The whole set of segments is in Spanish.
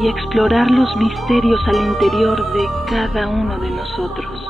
y explorar los misterios al interior de cada uno de nosotros.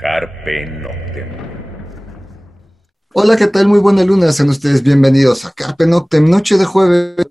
Carpe Noctem. Hola, ¿qué tal? Muy buena luna, sean ustedes bienvenidos a Carpe Noctem, noche de jueves.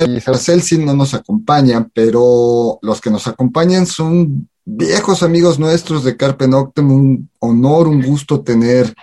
Y Celsin no nos acompaña, pero los que nos acompañan son viejos amigos nuestros de Carpe Noctem, un honor, un gusto tener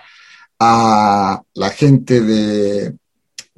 a la gente de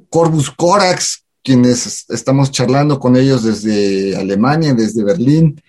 Corbus Corax, quienes estamos charlando con ellos desde Alemania, desde Berlín.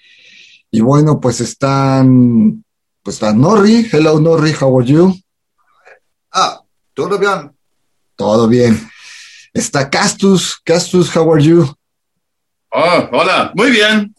Y bueno, pues están, pues está Norri. Hello Norri, how are you? Ah, todo bien. Todo bien. Está Castus. Castus, how are you? Oh, hola, muy bien.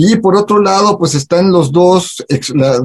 Y por otro lado, pues están los dos,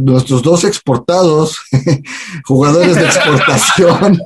nuestros dos exportados, jugadores de exportación.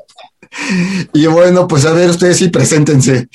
y bueno, pues a ver, ustedes sí, preséntense.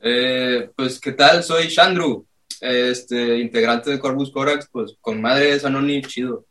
Eh, pues, ¿qué tal? Soy Shandru, este, integrante de Corvus Corax, pues con madre Sanoni, chido.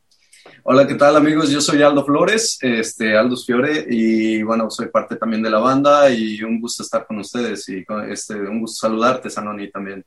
Hola, ¿qué tal amigos? Yo soy Aldo Flores, este, Aldus Fiore, y bueno, soy parte también de la banda y un gusto estar con ustedes y este, un gusto saludarte, Sanoni, también.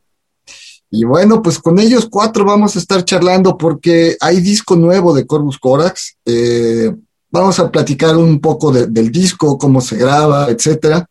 Y bueno, pues con ellos cuatro vamos a estar charlando porque hay disco nuevo de Corvus Corax. Eh, vamos a platicar un poco del disco, cómo se graba, etcétera.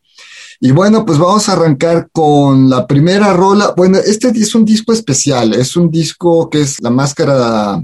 Y bueno, pues vamos a arrancar con la primera rola. Bueno, este es un disco especial, es un disco que es La Máscara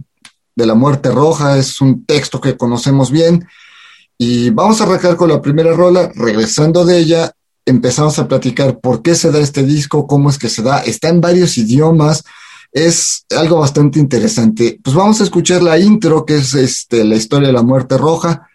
de la Muerte Roja, es un texto que conocemos bien. Y vamos a arrancar con la primera rola, regresando de ella, empezamos a platicar por qué se da este disco, cómo es que se da, está en varios idiomas, es algo bastante interesante. Pues vamos a escuchar la intro, que es este, la historia de la muerte roja.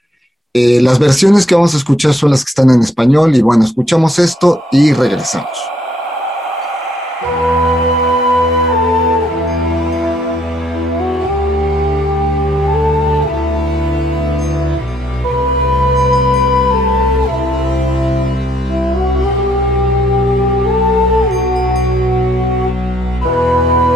Eh, las versiones que vamos a escuchar son las que están en español y bueno, escuchamos esto y regresamos.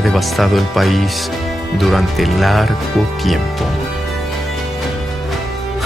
Devastado el país durante largo tiempo.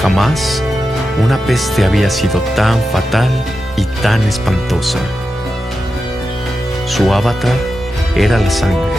Jamás una peste había sido tan fatal y tan espantosa. Su avatar era la sangre,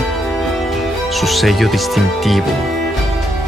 su sello distintivo,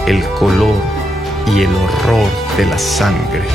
el color y el horror de la sangre.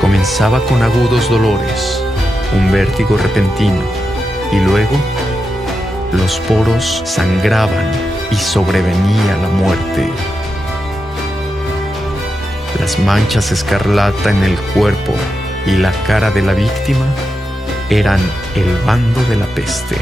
Comenzaba con agudos dolores, un vértigo repentino y luego los poros sangraban y sobrevenía la muerte. Las manchas escarlata en el cuerpo y la cara de la víctima eran el bando de la peste,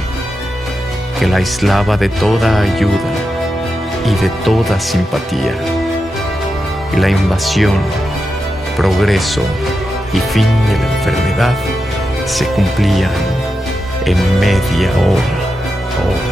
que la aislaba de toda ayuda y de toda simpatía. La invasión, progreso y fin de la enfermedad se cumplían en media hora.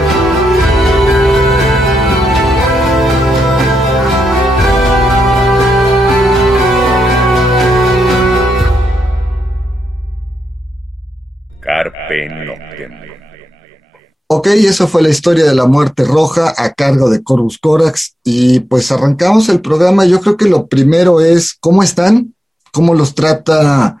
Ok, eso fue la historia de la muerte roja a cargo de Corvus Corax y pues arrancamos el programa. Yo creo que lo primero es cómo están, cómo los trata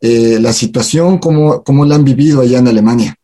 eh, la situación, cómo, cómo la han vivido allá en Alemania.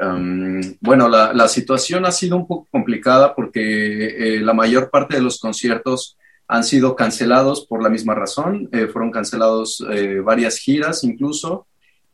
Um, bueno, la, situación ha sido un poco complicada porque eh, la mayor parte de los conciertos han sido cancelados por la misma razón. Eh, fueron cancelados varias giras incluso.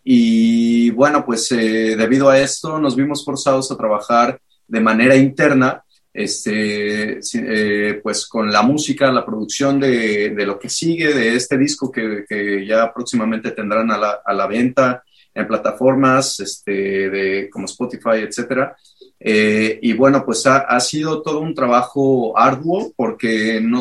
Y bueno, pues eh, debido a esto nos vimos forzados a trabajar de manera interna, este, eh, pues con la música, la producción de, de, lo que sigue de este disco que, que ya próximamente tendrán a la, a la, venta en plataformas este, de, como Spotify, etcétera. Eh, y bueno, pues ha, ha, sido todo un trabajo arduo porque no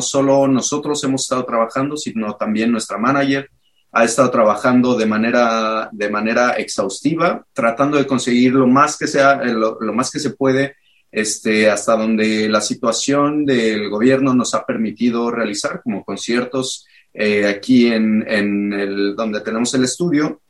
solo nosotros hemos estado trabajando, sino también nuestra manager, ha estado trabajando de manera, de manera exhaustiva, tratando de conseguir lo más que, sea, eh, lo, más que se puede, este, hasta donde la situación del gobierno nos ha permitido realizar, como conciertos eh, aquí en, en el, donde tenemos el estudio.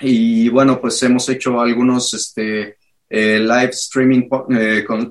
Y bueno, pues hemos hecho algunos este, eh, live streaming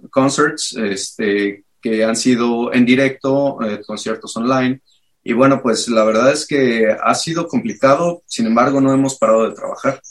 concerts este, que han sido en directo, conciertos online y bueno, pues la verdad es que ha sido complicado, sin embargo no hemos parado de trabajar.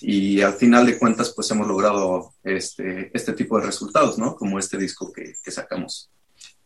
Y al final de cuentas, pues hemos logrado este, este tipo de resultados, ¿no? Como este disco que, que sacamos.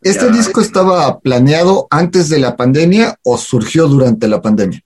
¿Este disco estaba planeado antes de la pandemia o surgió durante la pandemia?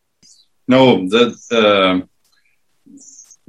No, that, uh,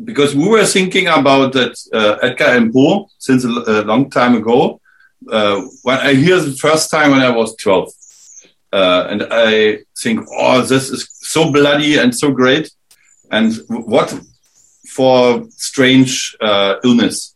because we were thinking about that uh, Edgar Allan Poe since a, long time ago. Uh, when I hear the first time when I was 12. Uh, and I think, oh, this is so bloody and so great. And what for strange uh, illness.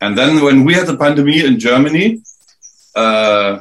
And then when we had the pandemic in Germany, uh,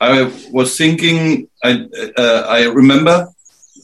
I was thinking, I, uh, I remember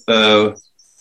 uh,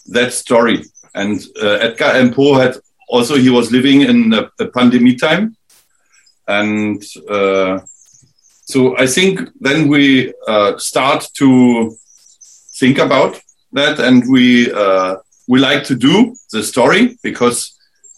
that story. And uh, Edgar Allan Poe had also, he was living in a, a pandemic time. And so I think then we uh, start to think about that, and we uh, we like to do the story because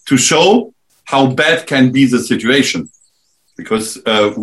to show how bad can be the situation, because uh,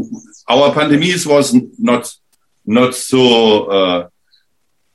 our pandemic was not not so. Uh,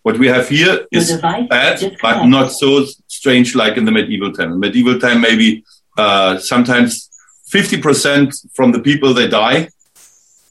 what we have here is bad, but not so strange like in the medieval time. In medieval time, maybe uh, sometimes 50% from the people they die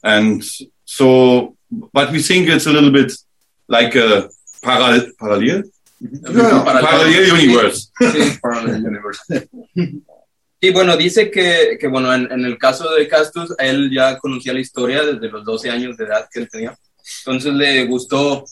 and so, but we think it's a little bit like a parallel, parallel, yeah, parallel universe. Sí, parallel universe. Y bueno, dice que, que bueno, en, en, el caso de Castus, él ya conocía la historia desde los 12 años de edad que él tenía. Entonces le gustó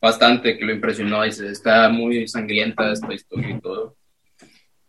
bastante, que lo impresionó. Dice, está muy sangrienta esta historia y todo.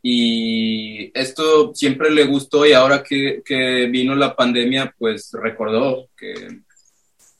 Y esto siempre le gustó y ahora que, que vino la pandemia, pues recordó que,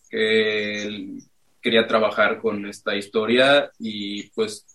que él quería trabajar con esta historia y pues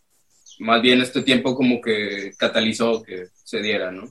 más bien este tiempo como que catalizó que se diera, ¿no?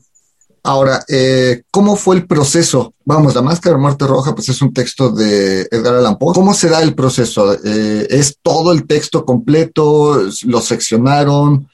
Ahora, eh, ¿cómo fue el proceso? Vamos, La Máscara de Muerte Roja, pues es un texto de Edgar Allan Poe. ¿Cómo se da el proceso? Eh, ¿Es todo el texto completo? ¿Lo seccionaron?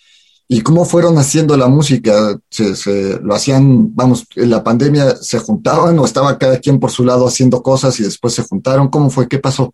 ¿Y cómo fueron haciendo la música? ¿Se, lo hacían, vamos, en la pandemia se juntaban o estaba cada quien por su lado haciendo cosas y después se juntaron? ¿Cómo fue? ¿Qué pasó?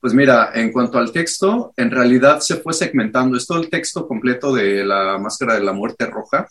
Pues mira, en cuanto al texto, en realidad se fue segmentando. Es todo el texto completo de la Máscara de la Muerte Roja.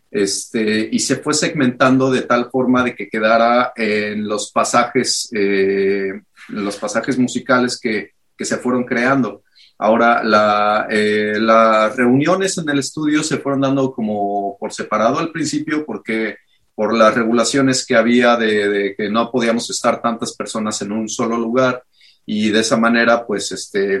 Este, y se fue segmentando de tal forma de que quedara en los pasajes, eh, los pasajes musicales que, que se fueron creando. Ahora, la, eh, las reuniones en el estudio se fueron dando como por separado al principio porque por las regulaciones que había de, que no podíamos estar tantas personas en un solo lugar y de esa manera pues este,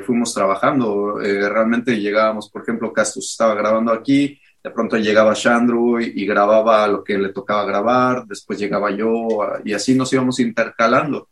fuimos trabajando. Eh, realmente llegábamos, por ejemplo, Castus estaba grabando aquí, de pronto llegaba Shandru y, grababa lo que le tocaba grabar, después llegaba yo y así nos íbamos intercalando.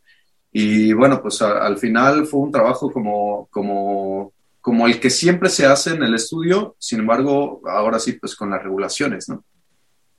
Y bueno, pues al final fue un trabajo como, como como el que siempre se hace en el estudio, sin embargo, ahora sí, pues con las regulaciones, ¿no?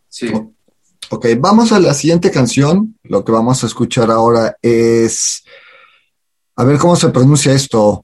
Sí. Ok, vamos a la siguiente canción. Lo que vamos a escuchar ahora es, a ver cómo se pronuncia esto,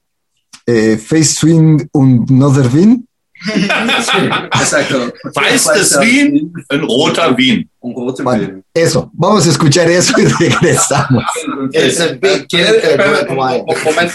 eh, Face Swing und Nodervin. Exacto. Weißes Wien, ein roter Wien. Un roter Bueno, eso, vamos a escuchar eso y regresamos.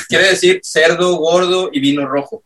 Quiere decir cerdo gordo y vino rojo.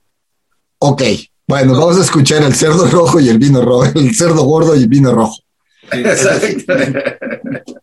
Ok, bueno, vamos a escuchar el cerdo rojo y el vino rojo, el cerdo gordo y el vino rojo. Exacto.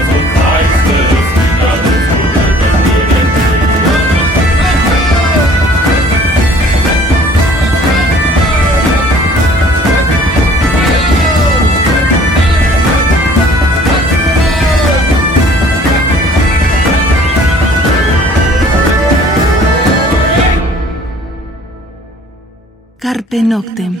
Carpe Noctem.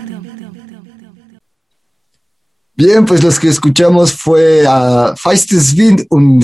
Bien, pues los que escuchamos fue a Feistes Wind und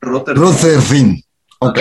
Rotter. Ruther Wind. Ok.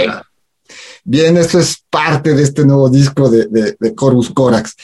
Bien, esto es parte de este nuevo disco de, de, de Corvus Corax.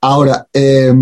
Ahora, eh,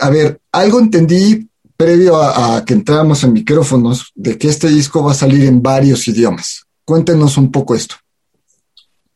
a ver, algo entendí previo a, a que entráramos en micrófonos de que este disco va a salir en varios idiomas. Cuéntenos un poco esto.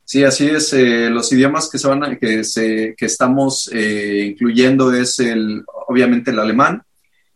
Sí, así es. eh, los idiomas que, se van a- que, se, que estamos eh, incluyendo es el, obviamente el alemán,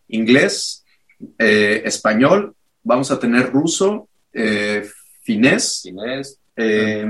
inglés, eh, español, vamos a tener ruso, eh, finés, eh,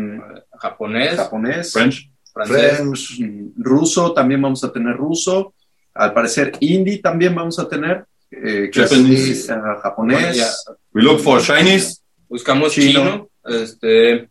japonés, japonés, French. francés, French, ruso, también vamos a tener ruso, al parecer hindi también vamos a tener, eh, que es, Japanese. eh, japonés. We look for Chinese buscamos Chino. chino, este,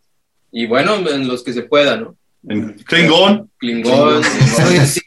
y bueno, en los que se pueda, ¿no? and Klingon. Klingon, So you see-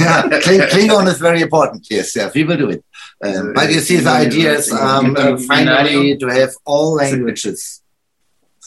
Yeah, Kling- Klingon is very important. Yes, yeah, we will do it. Um, but you see, the idea is um, uh, finally to have all languages.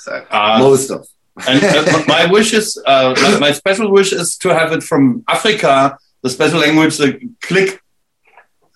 Uh, Most of. and uh, my wish is, uh, my, my special wish is to have it from Africa, the special language, the click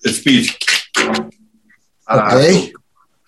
speech. Ok.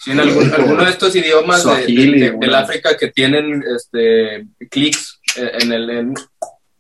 Sí, en algún- alguno de estos idiomas de, Swahili, de- de- del África que tienen este, clics eh, en el... en-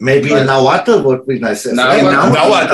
Maybe in Nahuatl would be nice. Nahuatl. Nahuatl,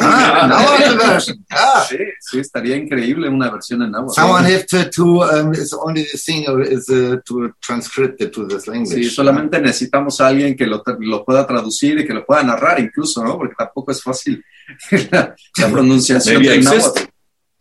Ah. Nahuatl. Ah. Sí, sí, estaría increíble una versión en náhuatl. Someone have to, to um, it's only the thing is uh, to transcript it to this language. Sí, solamente necesitamos a alguien que lo, tra- lo pueda traducir y que lo pueda narrar incluso, ¿no? Porque tampoco es fácil la, la pronunciación exist. náhuatl.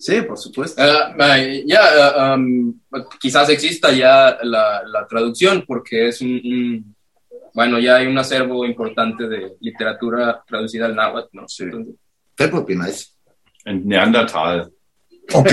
Sí, por supuesto. Ah, ya, ah, um, quizás exista ya la, la traducción porque es un, un- Bueno, ya hay un acervo importante de literatura traducida al náhuatl, ¿no? Sí. Entonces, That would be nice. And Neanderthal. Ok,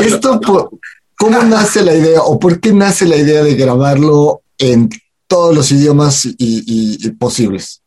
esto, por- ¿cómo nace la idea o por qué nace la idea de grabarlo en todos los idiomas y, y- y posibles?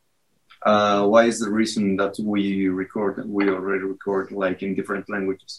Uh, why is the reason that we record, we already record like in different languages?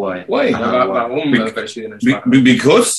Why? Why? Uh, why? Be- verschiedene Be- because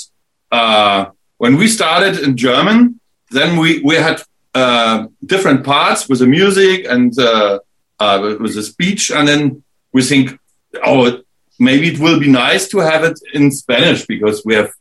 uh, when we started in German, then we, we had uh, different parts with the music and uh, uh, with the speech, and then we think, oh, maybe it will be nice to have it in Spanish because we have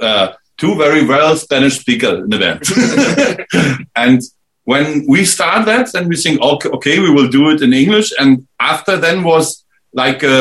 uh, two very well Spanish speakers in the band. and when we start that, then we think, okay, okay, we will do it in English. And after then was like a,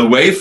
a wave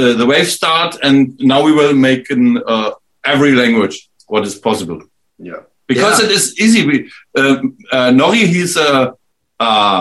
uh, the wave start, and now we will make in uh, every language what is possible Yeah. because Yeah. it is easy. We, um, uh, Nori, he's a uh,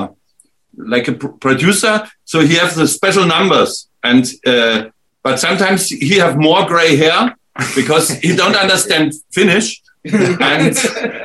like a pr- producer, so he has the special numbers, and uh, but sometimes he have more gray hair because he don't understand Finnish, and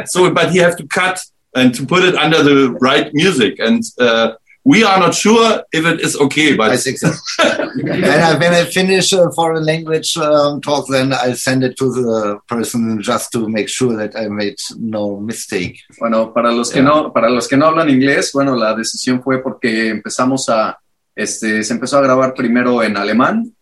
so but he have to cut and to put it under the right music, and uh, we are not sure if it is okay, but I think so. and I, when I finish a foreign language um, talk, then I send it to the person just to make sure that I made no mistake. Bueno, para los que no, para los que no hablan inglés, bueno, la decisión fue porque empezamos a, este, se empezó a grabar primero en alemán,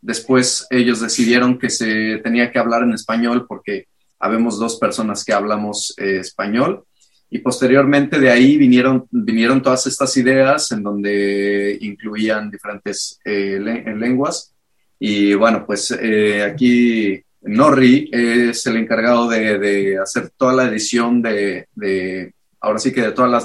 después ellos decidieron que se tenía que hablar en español porque habemos dos personas que hablamos eh, español y posteriormente de ahí vinieron, vinieron todas estas ideas en donde incluían diferentes eh, le- lenguas y bueno, pues eh, aquí Norri es el encargado de, de hacer toda la edición de, de, ahora sí que de todas las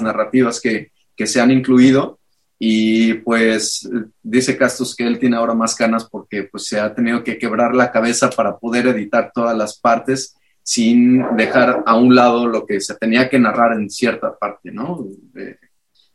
narrativas que, que se han incluido. Y pues dice Castos que él tiene ahora más ganas porque pues se ha tenido que quebrar la cabeza para poder editar todas las partes sin dejar a un lado lo que se tenía que narrar en cierta parte, ¿no? De,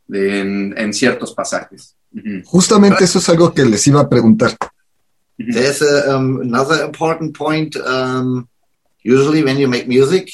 de- en, en ciertos pasajes. Justamente eso es algo que les iba a preguntar. There's a, um, another important point. Um, usually, when you make music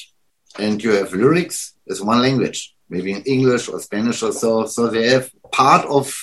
and you have lyrics, it's one language, maybe in English or Spanish or so. So they have part of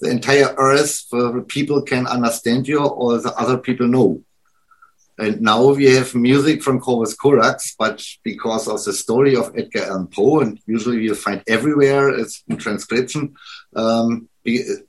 the entire earth where people can understand you or the other people know. And now we have music from Corvus Corax, but because of the story of Edgar Allan Poe, and usually you find everywhere, it's in transcription, um,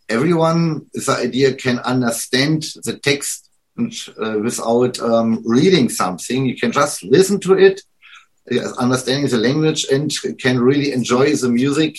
everyone, the idea can understand the text and, uh, without um, reading something. You can just listen to it, understanding the language, and can really enjoy the music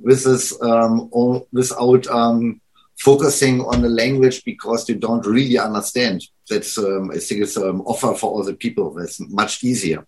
with this, um, without um, focusing on the language because you don't really understand. That's, um, it's an offer for all people. That's much easier.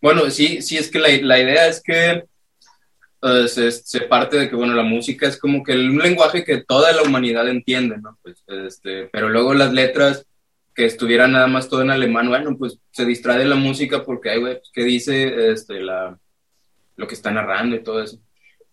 Bueno, sí, sí, es que la, la idea es que eh, se, parte de que, bueno, la música es como que un lenguaje que toda la humanidad entiende, ¿no? Pues, este, pero luego las letras que estuvieran nada más todo en alemán, bueno, pues se distrae de la música porque, ay, güey, pues, ¿qué dice este, la, lo que está narrando y todo eso?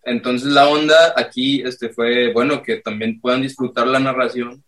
Entonces la onda aquí este, fue, bueno, que también puedan disfrutar la narración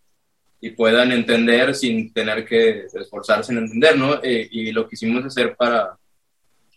y puedan entender sin tener que esforzarse en entender, ¿no? Eh, y lo quisimos hacer para,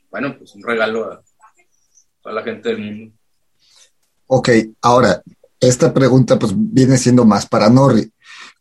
bueno, pues un regalo a toda la gente del mundo. Ok, ahora, esta pregunta pues viene siendo más para Norri.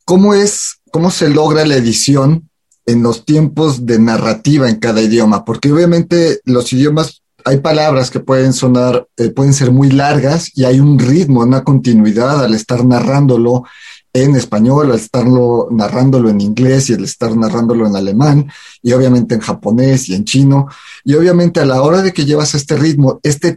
¿Cómo es, cómo se logra la edición en los tiempos de narrativa en cada idioma? Porque obviamente los idiomas hay palabras que pueden sonar, eh, pueden ser muy largas y hay un ritmo, una continuidad al estar narrándolo en español, al estarlo narrándolo en inglés y al estar narrándolo en alemán y obviamente en japonés y en chino. Y obviamente a la hora de que llevas este ritmo, este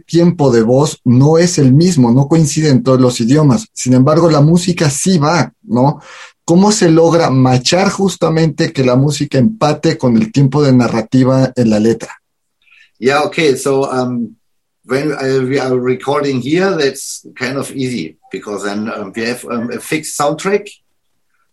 tiempo de voz no es el mismo, no coincide en todos los idiomas. Sin embargo, la música sí va, ¿no? ¿Cómo se logra machar justamente que la música empate con el tiempo de narrativa en la letra? Yeah, okay. So um, when uh, we are recording here, that's kind of easy because then um, we have um, a fixed soundtrack.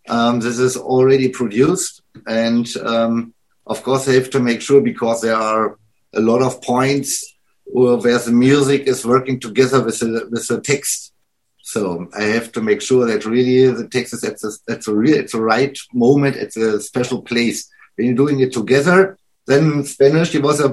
Um, this is already produced, and um, of course, I have to make sure because there are a lot of points where the music is working together with the, with the text. So I have to make sure that really the text is at the, at the real, at the right moment, at the special place. When you're doing it together, then in Spanish, he was a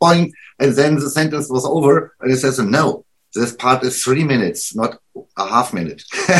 point, and then the sentence was over, and he says, no, this part is three minutes, not a half minute.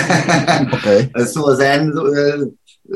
okay. so then uh,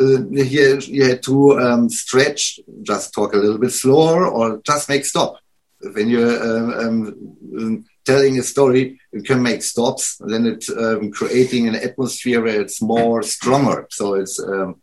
uh, here you had to um, stretch, just talk a little bit slower, or just make stop. When you're um, um, telling a story, you can make stops, and then it's um, creating an atmosphere where it's more stronger. So it's um,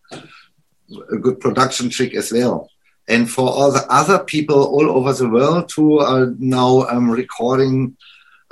a good production trick as well and for all the other people all over the world who are now um, recording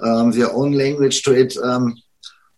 um, their own language to it. Um,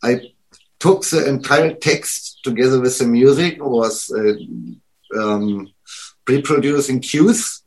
I took the entire text together with the music, was uh, um, pre-producing cues,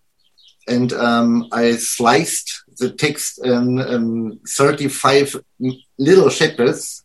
and um, I sliced the text in 35 little chapters.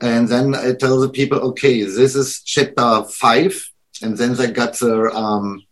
And then I tell the people, okay, this is chapter five. And then they got the um,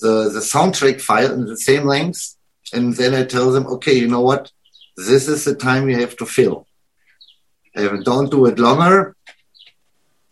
the, the soundtrack file in the same length. And then I tell them, okay, you know what? This is the time you have to fill. And don't do it longer.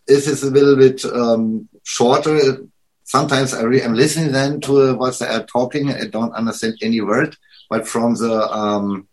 This is a little bit um, shorter. Sometimes I am listening then to what they are talking. I don't understand any word, but from the um,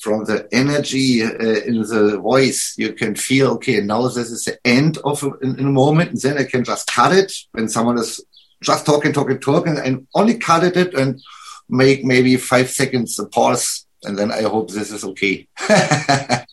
from the energy uh, in the voice, you can feel okay. Now this is the end of in, in a moment, and then I can just cut it when someone is just talking, talking, talking, and only cut it and make maybe five seconds pause, and then I hope this is okay.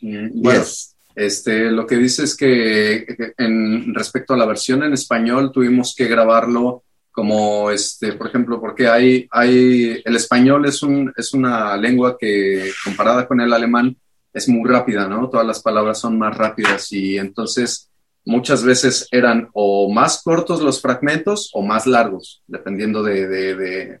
Mm, bueno, yes. este, lo que dice es que en respecto a la versión en español tuvimos que grabarlo como, este, por ejemplo, porque hay, hay, el español es, un, es una lengua que comparada con el alemán es muy rápida, ¿no? Todas las palabras son más rápidas y entonces muchas veces eran o más cortos los fragmentos o más largos, dependiendo de,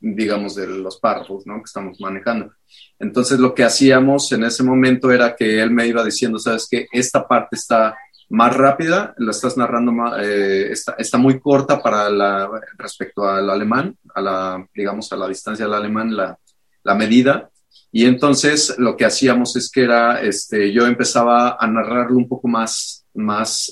digamos, de los párrafos ¿no? que estamos manejando. Entonces lo que hacíamos en ese momento era que él me iba diciendo, sabes que esta parte está más rápida, lo estás narrando, eh, está, muy corta para la, respecto al alemán, a la, digamos, a la distancia del alemán, la, la medida. Y entonces lo que hacíamos es que era, este, yo empezaba a narrarlo un poco más más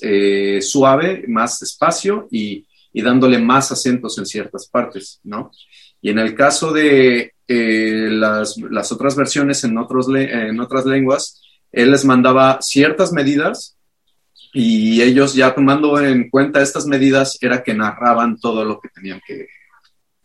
eh, suave, más espacio y, y, dándole más acentos en ciertas partes, ¿no? Y en el caso de eh, las, las, otras versiones en, otros en otras lenguas, él les mandaba ciertas medidas y ellos ya tomando en cuenta estas medidas era que narraban todo lo que tenían que,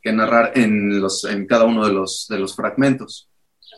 que narrar en, los, en cada uno de los, de los fragmentos.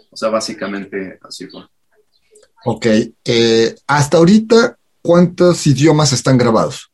O sea, básicamente así fue. Ok, eh, hasta ahorita, ¿cuántos idiomas están grabados?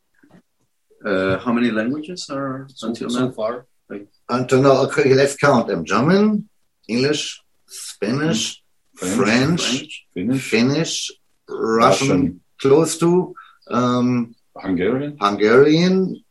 Uh, how many languages are until so, now? far? Until now, okay, let's count them. German, English, Spanish, French, French, French Finnish, Finnish, Russian, Russian, close to um, Hungarian, Hungarian,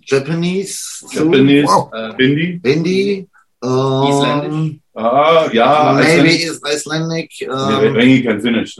Japanese, Japanese, wow. uh, Hindi, Hindi, um, Icelandic. Ah, yeah. Maybe is Icelandic. Um, Maybe can finish.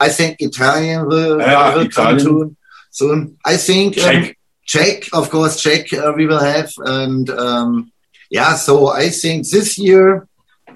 I think Italian will, yeah, will Italian. come soon. I think Czech. Um, Czech, of course, Czech uh, we will have, and um, yeah. So I think this year,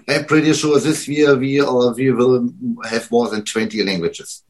I'm pretty sure this year we or we will have more than 20 languages.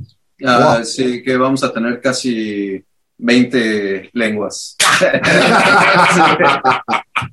Uh, wow. Sí, que vamos a tener casi 20 lenguas.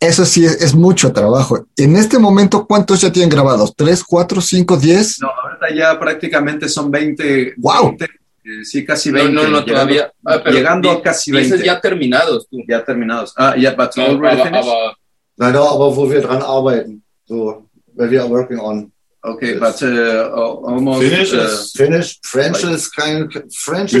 Eso sí, es, es, mucho trabajo. En este momento, ¿cuántos ya tienen grabados? ¿Tres, cuatro, cinco, diez? No, ahorita ya prácticamente son 20. ¡Wow! 20, eh, sí, casi 20. No, no, no llegando, todavía. Ah, llegando a casi 20. ya terminados, tú. Ya terminados. Ah, ya, but no, already aber? Aber, no, no, aber wo wir dran arbeiten. So, where we are working on. Okay, but uh, almost Finnish uh, is- Finnish, French Like- is kind of French. We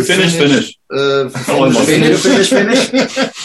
is finish, finish. Uh, Almost. Finish, finish, finish.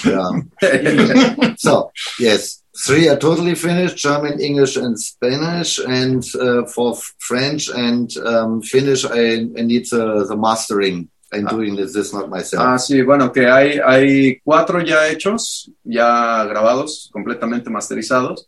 Yeah. so yes, three are totally finished: German, English, and Spanish. And uh, for French and um, Finnish, I, I need the, the mastering. I'm doing this, this not myself. Ah, sí, bueno, que hay, hay cuatro ya hechos, ya grabados, completamente masterizados,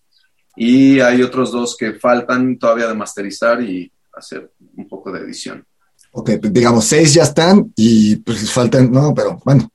y hay otros dos que faltan todavía de masterizar y hacer un poco de edición. Ok, pues, digamos, seis ya están y pues faltan, no, pero bueno,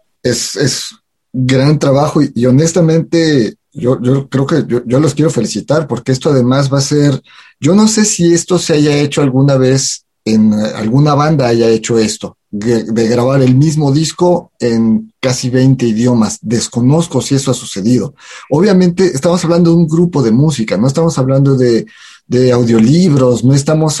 es, es gran trabajo y, y honestamente yo, yo creo que yo, yo los quiero felicitar porque esto además va a ser, yo no sé si esto se haya hecho alguna vez en eh, alguna banda haya hecho esto, de, grabar el mismo disco en casi 20 idiomas. Desconozco si eso ha sucedido. Obviamente estamos hablando de un grupo de música, no estamos hablando de, de audiolibros, no estamos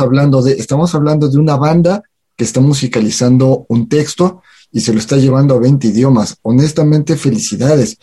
hablando de, estamos hablando de una banda que está musicalizando un texto y se lo está llevando a 20 idiomas. Honestamente, felicidades.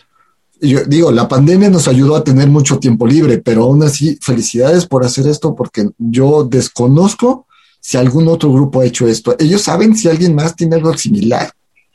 Yo digo, la pandemia nos ayudó a tener mucho tiempo libre, pero aún así, felicidades por hacer esto porque yo desconozco si algún otro grupo ha hecho esto. Ellos saben si alguien más tiene algo similar.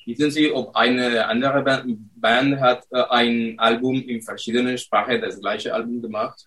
Wissen Sie, ob eine andere Ba- Band hat äh, ein Album in verschiedenen Sprachen das gleiche Album gemacht?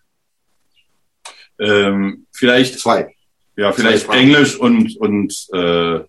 Ähm, vielleicht, Zwei. ja, vielleicht Sprachen. Englisch und, und äh,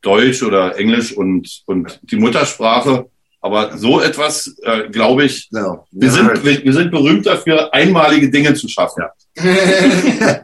Deutsch oder Englisch und, und die Muttersprache. Aber so etwas, äh, glaube ich, No. wir sind, wir, wir sind berühmt dafür, einmalige Dinge zu schaffen. ja,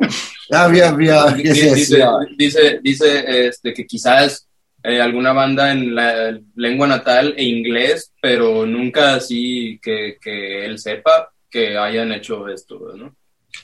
wir, wir, yes, Dice, yes, dice, dice, dice, este, que quizás eh, alguna banda en la lengua natal e inglés, pero nunca así que, que él sepa que hayan hecho esto, ¿no?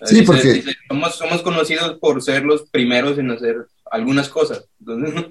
Sí, dice- porque- dice, somos, somos conocidos por ser los primeros en hacer algunas cosas. Entonces,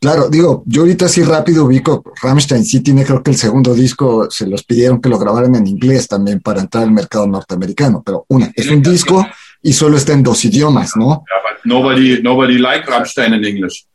Claro, digo, yo ahorita sí rápido ubico, Rammstein sí tiene creo que el segundo disco, se los pidieron que lo grabaran en inglés también para entrar al mercado norteamericano, pero una, es un disco y solo está en dos idiomas, ¿no? But nobody, nobody like Rammstein in English.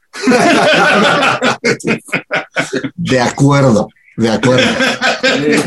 De acuerdo, de acuerdo.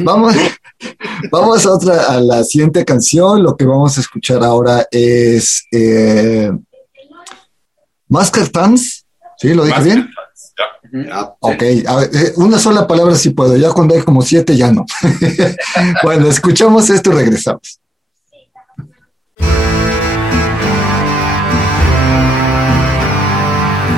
Vamos, vamos a otra, a la siguiente canción. Lo que vamos a escuchar ahora es eh, Masker Tans. ¿Sí? ¿Lo dije Masker bien? Ja. Ok, a ver, eh, una sola palabra sí puedo, ya cuando hay como siete ya no. bueno, escuchamos esto y regresamos. Thank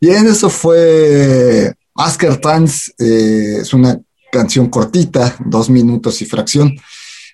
Bien, eso fue Asker Trans, eh, es una canción cortita, dos minutos y fracción,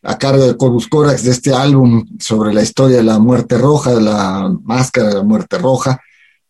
a cargo de Corvus Corax de este álbum sobre la historia de la muerte roja, de la máscara de la muerte roja,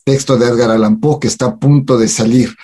texto de Edgar Allan Poe que está a punto de salir.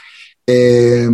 Eh,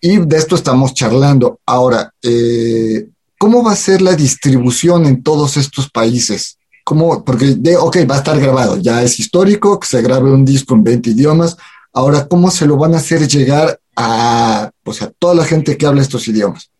y de esto estamos charlando. Ahora, eh, ¿cómo va a ser la distribución en todos estos países? ¿Cómo? Porque, de, ok, va a estar grabado, ya es histórico que se grabe un disco en 20 idiomas. Ahora, ¿cómo se lo van a hacer llegar a, pues, a toda la gente que habla estos idiomas?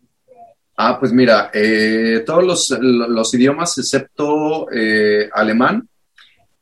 Ah, pues mira, eh, todos los, los, idiomas excepto eh, alemán,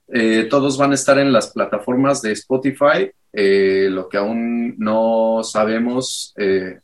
eh, todos van a estar en las plataformas de Spotify. Lo que aún no sabemos,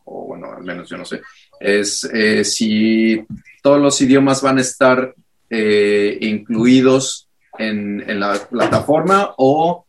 o bueno, al menos yo no sé, es si todos los idiomas van a estar eh, incluidos en, en, la plataforma o,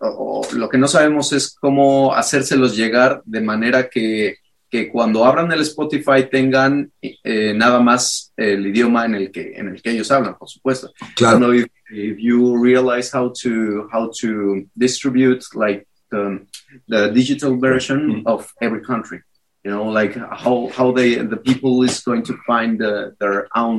o, lo que no sabemos es cómo hacérselos llegar de manera que, que cuando abran el Spotify tengan eh, nada más el idioma en el que en el que ellos hablan, por supuesto. Claro. know if, if you realize how to how to distribute like the, the digital version of every country you know like how how they the people is going to find the, their own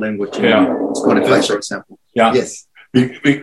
language in Yeah. Spotify for example Yeah. Yes. We, we,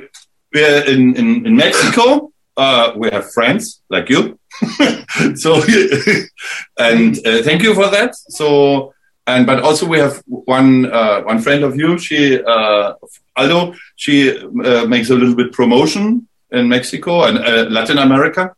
we're in, in, in Mexico. Uh, we have friends like you. so, and uh, thank you for that. So, and but also we have one uh, one friend of you. She uh, Aldo. She uh, makes a little bit promotion in Mexico and uh, Latin America.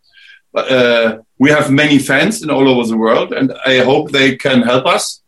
But, uh, we have many fans in all over the world, and I hope they can help us.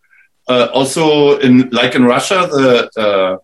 Uh, also, in like in Russia, the uh,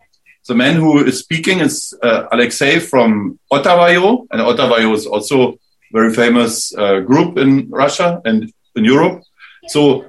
the man who is speaking is uh, Alexei from Otavayo, and Otavayo is also a very famous uh, group in Russia and in Europe. So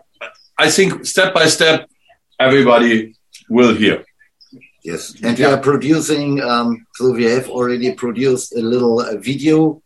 I think step by step, everybody will hear. Yes, and we are producing. Um, so we have already produced a little uh, video,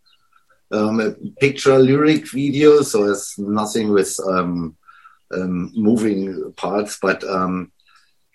um, picture lyric video. So it's nothing with um, um, moving parts, but um,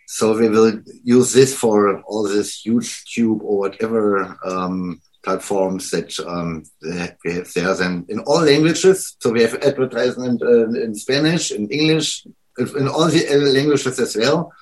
so we will use this for all this YouTube or whatever um, platforms that um, we have there. And in all languages, so we have advertisement uh, in Spanish, in English, in all the languages as well.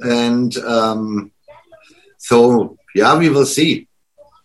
And um, so, yeah, we will see.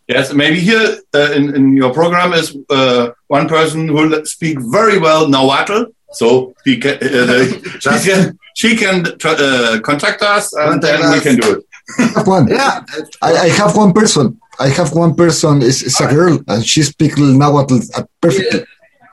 Yes, maybe here uh, in, in your program is uh, one person who speak very well Nahuatl. So he can, uh, she can, she can uh, contact us and Contact then we can do it. I have one. Yeah, I, I have one person. I have one person. It's, it's a girl, and she speaks Nahuatl uh, perfectly.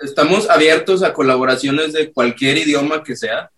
Estamos abiertos a colaboraciones de cualquier idioma que sea.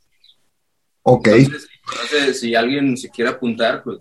Okay. Entonces, entonces, si alguien se quiere apuntar, pues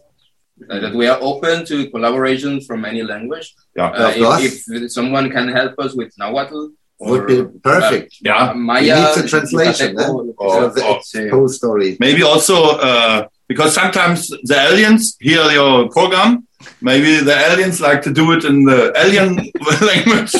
uh, that we are open to collaborations from any language. Yeah. Uh, if, if someone can help us with Nahuatl or would be perfect. Yeah. uh, Maya, We need the translation, Yucateco, Oh, So the. Whole story. Maybe also uh, because sometimes the aliens hear your program. Maybe the aliens like to do it in the alien language.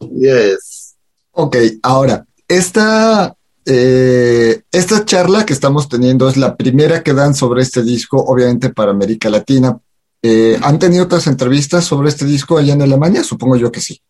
yes. Ok, ahora, esta, eh, esta charla que estamos teniendo es la primera que dan sobre este disco, obviamente para América Latina. Eh, ¿Han tenido otras entrevistas sobre este disco allá en Alemania? Supongo yo que sí.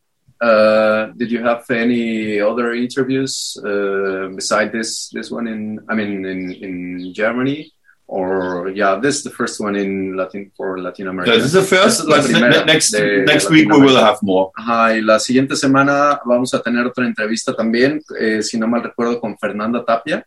Uh, did you have any other interviews uh, beside this this one in I mean in, in Germany or yeah this is the first one in Latin for Latin America. this is the first. Like, primera ne- next de next week we will have more. Ajá, y la siguiente semana vamos a tener otra entrevista también, eh, si no mal recuerdo, con Fernanda Tapia.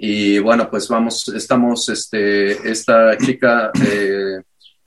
Y bueno, pues vamos, estamos, este, esta chica, eh,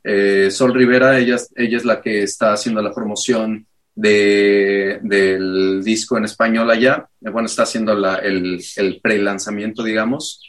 eh, Sol Rivera, ella, ella es la que está haciendo la promoción de, del disco en español allá. Eh, Bueno, está haciendo la, el, el pre-lanzamiento, digamos.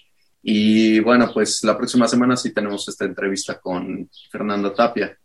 Y bueno, pues la próxima semana sí tenemos esta entrevista con Fernanda Tapia.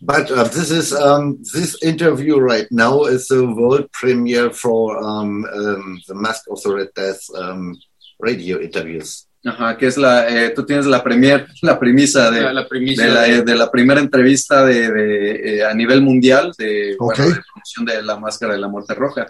But uh, this is um, this interview right now is the world premiere for um, um, the Mask of the Red Death um, radio interviews. Ajá, que es la, eh, tú tienes la premier, la premisa de, la, la de, la, de- de la primera entrevista de, de, eh, a nivel mundial de, Ok. bueno, de promoción de la máscara de la muerte roja.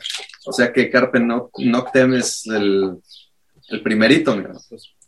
O sea que Carpe Noc- Noctem es el, el primerito. mira.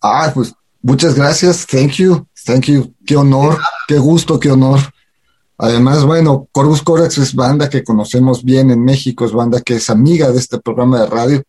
Ah, pues muchas gracias. Thank you. Thank you. Qué honor, qué gusto, qué honor. Además, bueno, Corvus Corax es banda que conocemos bien en México, es banda que es amiga de este programa de radio.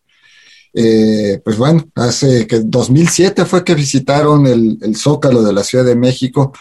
Eh, pues bueno, hace que 2007 fue que visitaron el, Zócalo de la Ciudad de México.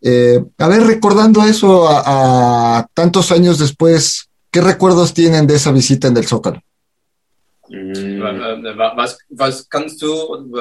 Eh, a ver, recordando eso a, tantos años después, ¿qué recuerdos tienen de esa visita en el Zócalo? Mm. Was, was kannst du,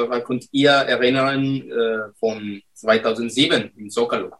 was könnt ihr erinnern äh, von 2007 im Zócalo?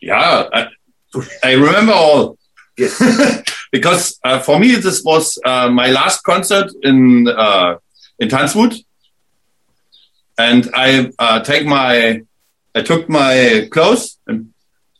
Yeah, I, I remember all. Yes. because uh, for me this was uh, my last concert in uh, in Tanzwood, and I uh, take my I took my clothes and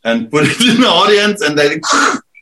and put it in the audience, and they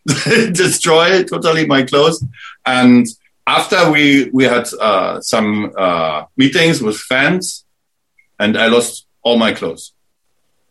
destroy totally my clothes. And after we we had uh, some uh, meetings with fans, and I lost all my clothes.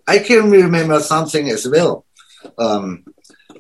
I can remember something as well. Um,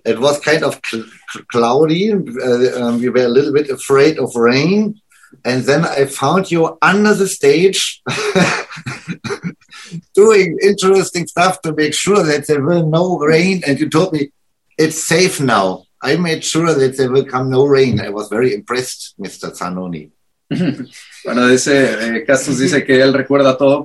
it was kind of cl cloudy. Uh, um, we were a little bit afraid of rain. And then I found you under the stage doing interesting stuff to make sure that there will no rain. And you told me it's safe now. I made sure that there will come no rain. I was very impressed, Mr. Zanoni. bueno, dice, eh, Castus dice que él recuerda todo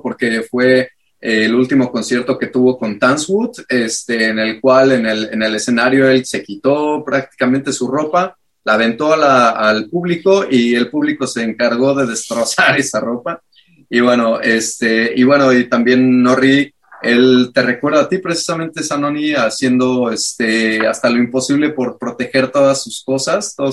porque fue el último concierto que tuvo con Tanswood, este, en el cual en el, en el escenario él se quitó prácticamente su ropa, la aventó al público y el público se encargó de destrozar esa ropa. Y bueno, este, y bueno, y también Norri, él te recuerda a ti precisamente, Sanoni, haciendo este, hasta lo imposible por proteger todas sus cosas, todo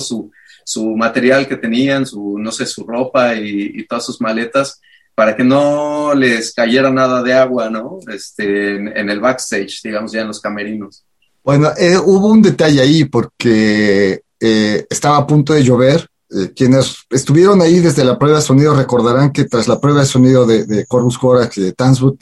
su, su material que tenían, su, no sé, su ropa y, y todas sus maletas para que no les cayera nada de agua, ¿no? Este, en, el backstage, digamos, ya en los camerinos. Bueno, eh, hubo un detalle ahí porque eh, estaba a punto de llover. Eh, quienes estuvieron ahí desde la prueba de sonido recordarán que tras la prueba de sonido de, de Corvus Corax de Tanswood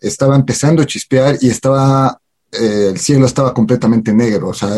estaba empezando a chispear y estaba el cielo estaba completamente negro, o sea,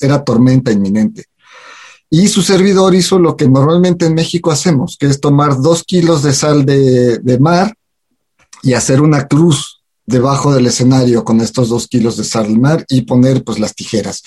era tormenta inminente. Y su servidor hizo lo que normalmente en México hacemos, que es tomar dos kilos de sal de, mar y hacer una cruz debajo del escenario con estos dos kilos de sal de mar y poner pues las tijeras.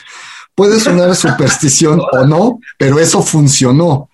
Puede sonar superstición o no, pero eso funcionó.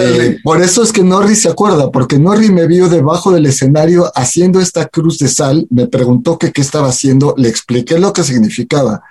Eh, por eso es que Norri se acuerda, porque Norri me vio debajo del escenario haciendo esta cruz de sal, me preguntó que qué estaba haciendo, le expliqué lo que significaba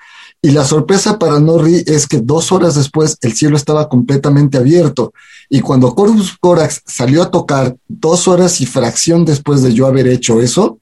y la sorpresa para Norri es que dos horas después el cielo estaba completamente abierto. Y cuando Corvus Corax salió a tocar dos horas y fracción después de yo haber hecho eso,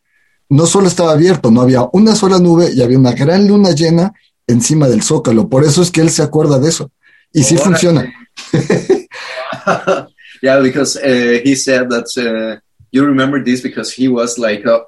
no solo estaba abierto, no había una sola nube y había una gran luna llena encima del zócalo. Por eso es que él se acuerda de eso. Y sí funciona. yeah, because uh, he said that uh, you remember this because he was like uh,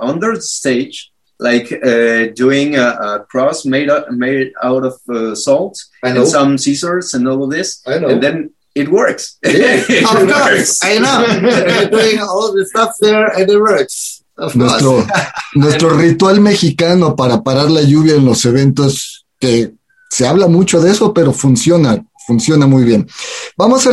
under the stage like uh, doing a, a, cross made out, made out of uh, salt and some scissors and all of this. And then it works. Yeah, it works. I know. Doing all the stuff there and it works. nuestro, nuestro ritual mexicano para parar la lluvia en los eventos, que se habla mucho de eso, pero funciona, funciona muy bien. Vamos a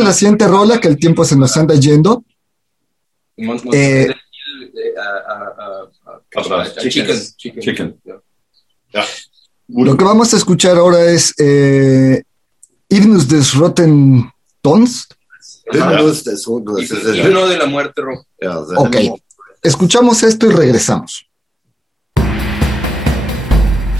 la siguiente rola, que el tiempo se nos anda yendo. Eh, chicken. Chicken. Lo que vamos a escuchar ahora es eh, des Rotten Tons. Himno de la muerte roja. Ok, escuchamos esto y regresamos.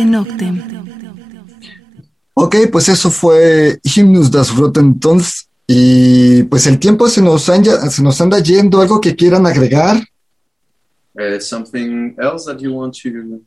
Carpe Noctem. Ok, pues eso fue Hymnus das Rotten Tons. Y pues el tiempo se nos, anda, se nos anda yendo. ¿Algo que quieran agregar? Uh, something else that you want to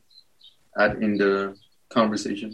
add in the conversation?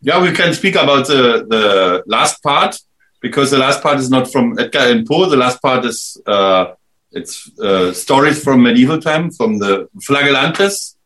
Yeah, we can speak about the, the last part because the last part is not from Edgar Allan Poe. The last part is uh, it's uh, stories from medieval time, from the Flagellantes,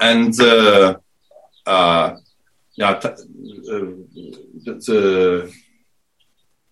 and uh, uh, t- uh, the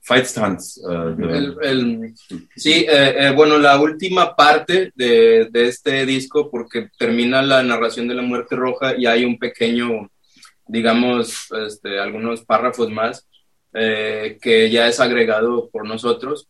fight. Uh, the- El- el- sí, eh, eh, bueno, la última parte de, de este disco, porque termina la narración de la muerte roja y hay un pequeño, digamos, este, algunos párrafos más eh, que ya es agregado por nosotros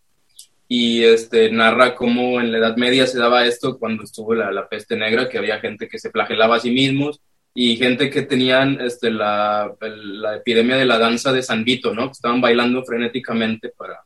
y este, narra cómo en la Edad Media se daba esto cuando estuvo la, la peste negra, que había gente que se flagelaba a sí mismos y gente que tenían este, la, la epidemia de la danza de San Vito, ¿no? Que estaban bailando frenéticamente para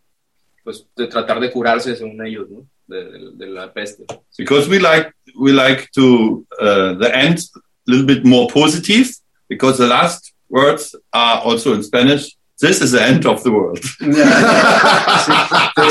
pues, de tratar de curarse, según ellos, ¿no? De, de- de la peste. because we like we like to uh, the end a little bit more positive because the last words are also in Spanish. This is the end of the world. Sí,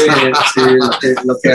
sí, lo, que, lo, que,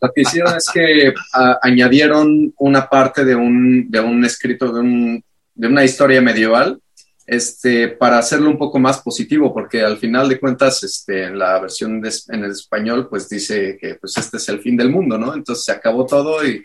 lo que hicieron es que ah, añadieron una parte de un, de un escrito, de, un, de una historia medieval, este, para hacerlo un poco más positivo, porque al final de cuentas, este, en la versión de- en el español, pues dice que pues este es el fin del mundo, ¿no? Entonces se acabó todo y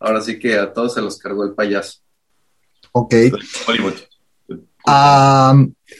ahora sí que a todos se los cargó el payaso. Ok. Hollywood.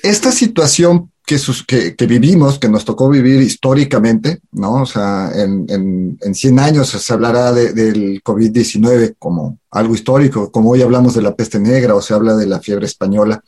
Esta situación que, sus- que, que vivimos, que nos tocó vivir históricamente, ¿no? O sea, en, en, en 100 años se hablará de- del COVID-19 como algo histórico, como hoy hablamos de la peste negra o se habla de la fiebre española.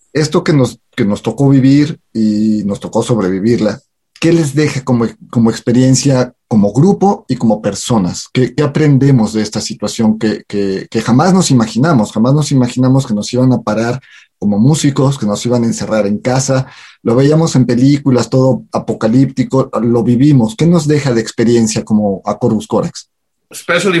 Esto que nos, que nos tocó vivir y nos tocó sobrevivirla, ¿qué les deja como, como experiencia, como grupo y como personas? ¿Qué, qué aprendemos de esta situación que, que, que jamás nos imaginamos? Jamás nos imaginamos que nos iban a parar como músicos, que nos iban a encerrar en casa. Lo veíamos en películas, todo apocalíptico, lo vivimos. ¿Qué nos deja de experiencia como a Corvus Corax? especially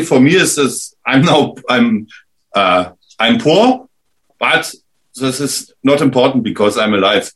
for me is i'm now i'm uh, i'm poor but this is not important because i'm alive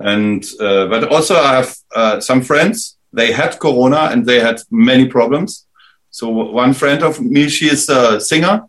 and uh, but also i have uh, some friends they had corona and they had many problems so one friend of me she is a singer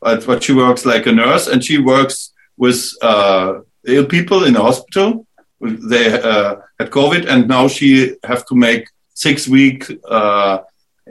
but, but she works like a nurse and she works with uh, ill people in the hospital they uh, had covid and now she have to make six week uh,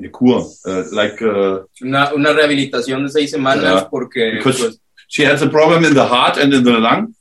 a cure, uh, like uh, Una, una rehabilitación de seis semanas porque because pues, she has a problem in the heart and in the lung,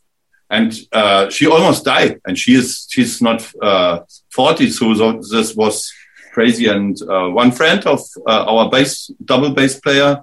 and uh, she almost died. And she is she's not uh, forty, so this was crazy. And uh, one friend of uh, our bass double bass player,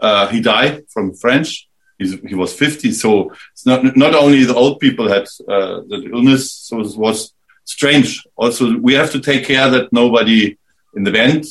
uh, he died from French. He's, he was fifty, so it's not not only the old people had uh, the illness, so it was strange. Also, we have to take care that nobody in the band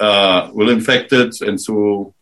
uh, will infect it, and so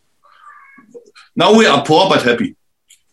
now we are poor but happy.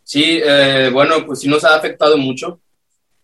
Sí, eh, bueno, pues sí nos ha afectado mucho.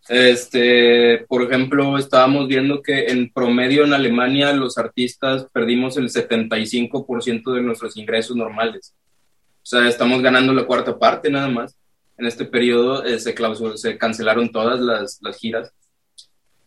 Este, por ejemplo, estábamos viendo que en promedio en Alemania los artistas perdimos el 75% de nuestros ingresos normales. O sea, estamos ganando la cuarta parte nada más. En este periodo eh, se, clausuró- se cancelaron todas las, las giras.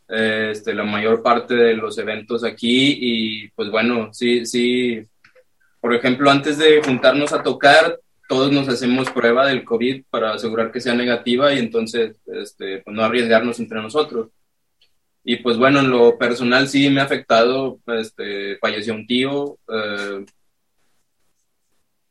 Este, la mayor parte de los eventos aquí y pues bueno, sí, sí. Por ejemplo, antes de juntarnos a tocar, todos nos hacemos prueba del COVID para asegurar que sea negativa y entonces este, pues no arriesgarnos entre nosotros. Y pues bueno, en lo personal sí me ha afectado, este, falleció un tío, eh,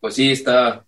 pues sí, está,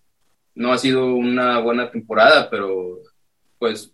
no ha sido una buena temporada, pero pues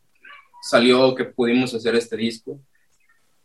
salió que pudimos hacer este disco.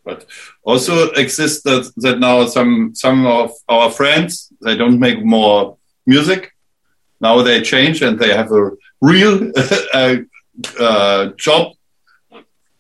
But also exists that, that now some some of our friends they don't make more music. Now they change and they have a real uh, uh, job,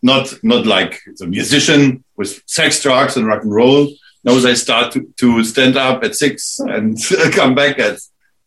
not not like the musician with sex, drugs, and rock and roll. Now they start to, to stand up at six and come back at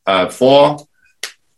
uh, four.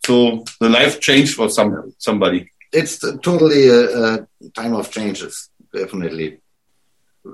So the life changed for some somebody. It's totally a, a time of changes, definitely.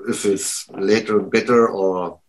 If it's later better or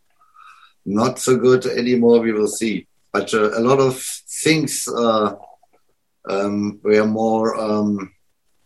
not so good anymore, we will see. But uh, a lot of things uh, um, were more, um,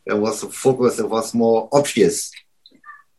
there was a focus It was more obvious.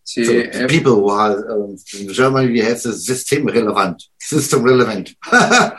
So people who are, um, in Germany, we have the system relevant, system relevant. uh,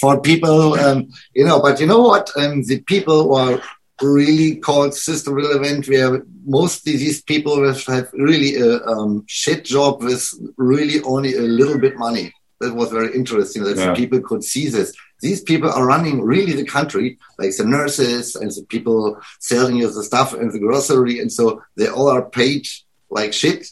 For people, um, you know, but you know what? Um, the people who are really called system relevant, where mostly these people have have really a um, shit job with really only a little bit money. That was very interesting that Yeah. people could see this. These people are running really the country, like the nurses and the people selling you the stuff in the grocery. And so they all are paid like shit.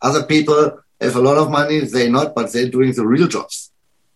Other people have a lot of money, they not, but they're doing the real jobs.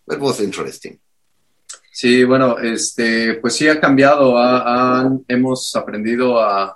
That was interesting. Sí, bueno, este, pues sí ha cambiado, hemos aprendido a,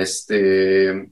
este,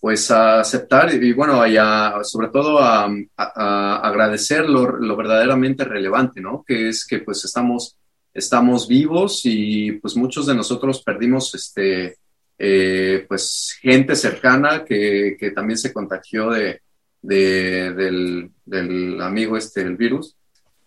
pues a aceptar y bueno, y sobre todo a- a agradecer lo, lo verdaderamente relevante, ¿no? Que es que pues estamos, estamos vivos y pues muchos de nosotros perdimos, este, eh, pues gente cercana que, que también se contagió de, de- del, del amigo este, el virus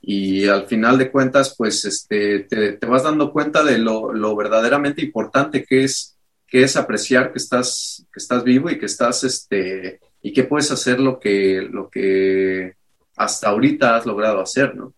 y al final de cuentas, pues este, te, te vas dando cuenta de lo, lo verdaderamente importante que es, que es apreciar que estás, que estás vivo y que estás, este, y que puedes hacer lo que, lo que hasta ahorita has logrado hacer, ¿no?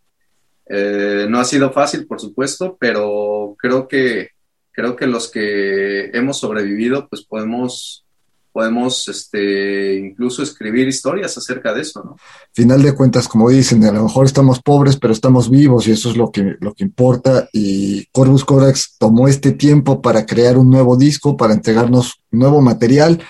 Eh, no ha sido fácil, por supuesto, pero creo que, creo que los que hemos sobrevivido, pues podemos, podemos, este, incluso escribir historias acerca de eso, ¿no? final de cuentas, como dicen, a lo mejor estamos pobres, pero estamos vivos y eso es lo que, lo que importa. Y Corvus Corax tomó este tiempo para crear un nuevo disco, para entregarnos nuevo material.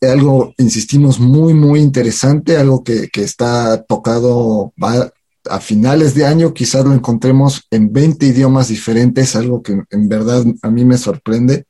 Algo, insistimos, muy, muy interesante, algo que, que está tocado va a finales de año, quizás lo encontremos en 20 idiomas diferentes, algo que en verdad a mí me sorprende.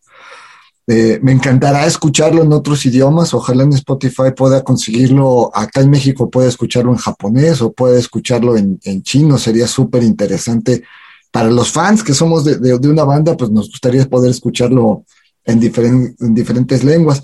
Eh, me encantará escucharlo en otros idiomas. Ojalá en Spotify pueda conseguirlo. Acá en México pueda escucharlo en japonés o pueda escucharlo en, chino. Sería súper interesante. Para los fans que somos de, de- una banda, pues nos gustaría poder escucharlo en, diferen- en diferentes lenguas.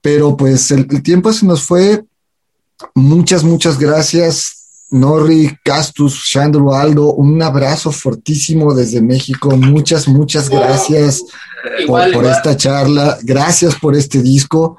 Pero pues el tiempo se nos fue. Muchas, muchas gracias. Norri, Castus, Shandro, Aldo, un abrazo fortísimo desde México. Muchas, muchas gracias por, esta charla. Gracias por este disco.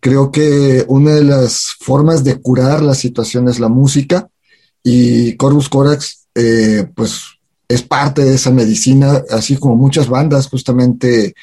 Creo que una de las formas de curar la situación es la música y Corvus Corax, eh, pues es parte de esa medicina, así como muchas bandas. Justamente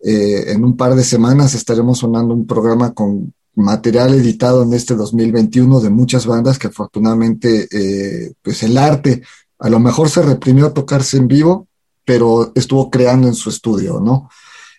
eh, en un par de semanas estaremos sonando un programa con material editado en este 2021 de muchas bandas que afortunadamente, eh, pues el arte a lo mejor se reprimió a tocarse en vivo, pero estuvo creando en su estudio, ¿no?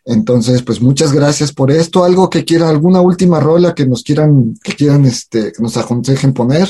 Entonces, pues muchas gracias por esto. Algo que quieran, alguna última rola que nos quieran, que quieran, este, que nos aconsejen poner.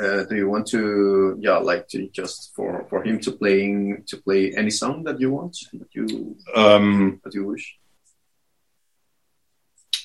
Uh, do you want to, yeah, like to just for for him to playing to play any song that you want, that you Um, that you wish?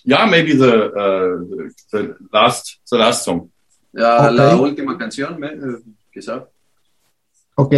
Yeah, maybe the, uh, the the last the last song. La, Ok. la última canción, eh, quizá. Ok.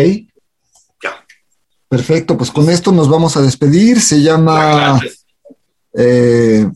Ya. Perfecto, pues con esto nos vamos a despedir. Se llama eh,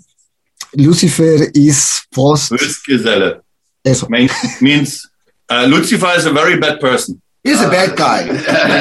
Lucifer is. Bösgeselle Eso. Mean- means uh, Lucifer is a very bad person. He's a bad guy.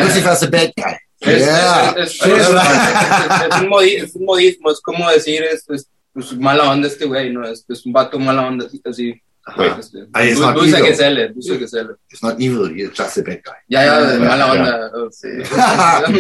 Lucifer's a bad guy. Es, Yeah. es- es- es- es- es un modi- es un modismo, es como decir, es, es, es mala onda este güey, ¿no? Es, es un vato mala onda, así, así. Wait. Este, du- not evil. que dulce que sele. He's not evil, he's just a bad guy. Ya, ya, de Ya, mala onda. Sí.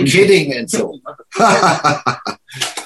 Kidding and so.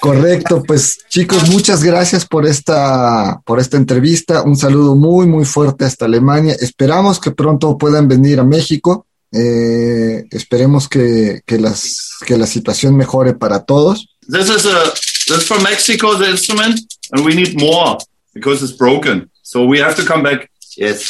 Correcto, pues chicos, muchas gracias por esta, por esta entrevista. Un saludo muy, muy fuerte hasta Alemania. Esperamos que pronto puedan venir a México. Eh, esperemos que, que, las, que la situación mejore para todos. This is a this is from Mexico the instrument, and we need more because it's broken. So we have to come back. Yes.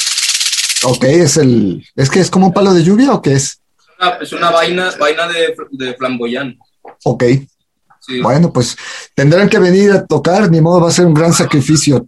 Ok, es el, es que es como un palo de lluvia o qué es? Es una vaina, vaina de, de flamboyán. Ok, Sí. bueno, pues tendrán que venir a tocar, ni modo, va a ser un gran sacrificio,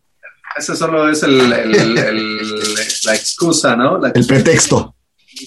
Ese solo es el, el- el- la excusa, ¿no? La el pretexto.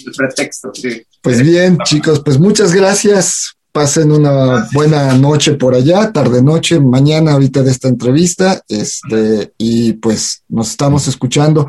el pretexto, sí. Pues bien, chicos, pues muchas gracias. Pasen una buena noche por allá, tarde noche, mañana ahorita de esta entrevista, este, y pues nos estamos escuchando.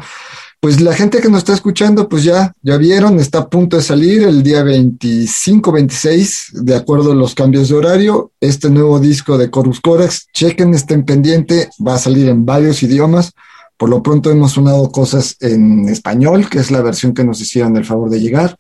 pues la gente que nos está escuchando, pues ya, ya vieron, está a punto de salir el día 25, 26, de acuerdo a los cambios de horario, este nuevo disco de Corus Corax, chequen, estén pendiente, va a salir en varios idiomas, por lo pronto hemos sonado cosas en español, que es la versión que nos hicieron el favor de llegar,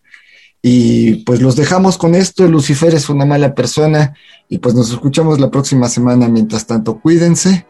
y pues los dejamos con esto, Lucifer es una mala persona, y pues nos escuchamos la próxima semana, mientras tanto, cuídense,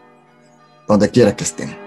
donde quiera que estén.